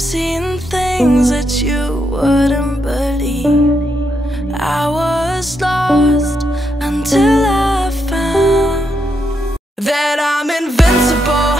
seen things that you wouldn't believe. I was lost until I found that I'm invincible.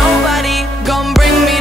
Nobody gonna bring me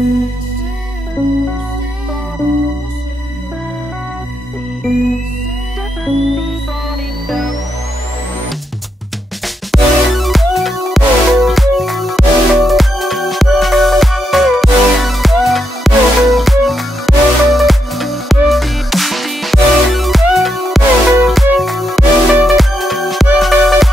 Música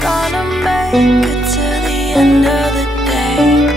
gonna make it to the end of the day.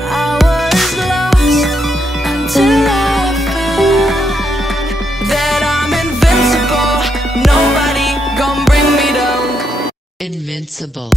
I was lost until I found that I'm invincible. Nobody gonna bring me down. Invincible.